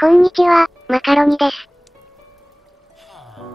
こんにちは、マカロニです。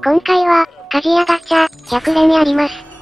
今回は、鍛冶屋ガチャ、100連やります。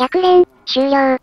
100連、終了。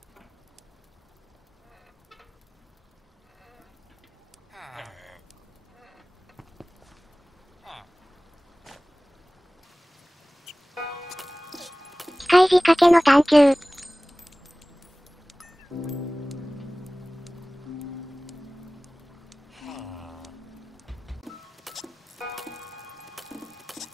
機械仕掛けの探求。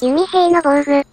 弓兵の防具。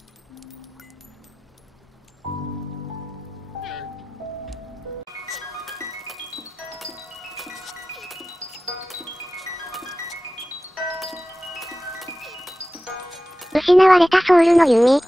失われたソウルの弓。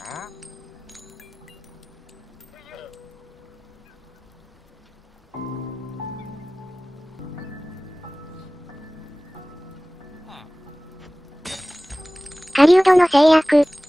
狩人の制約。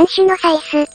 看守のサイス。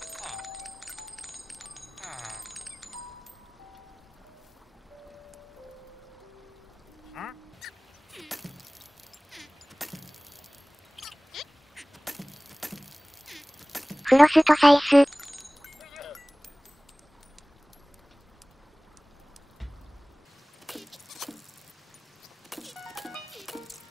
フロストサイス。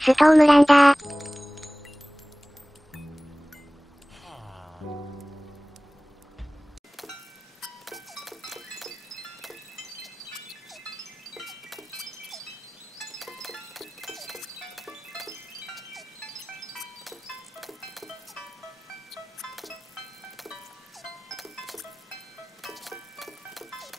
ストームランダー。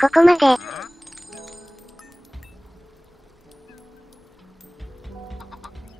ここまで。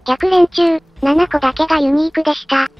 100連中、7個だけがユニークでした。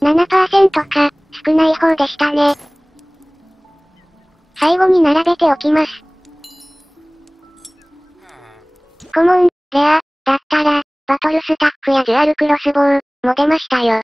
7%か、少ない方でしたね。最後に並べておきます。コモン、レア、だったら、バトルスタックやデュアルクロスボウ、も出ましたよ。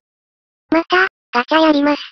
また、ガチャやります。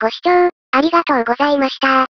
ご視聴、ありがとうございました。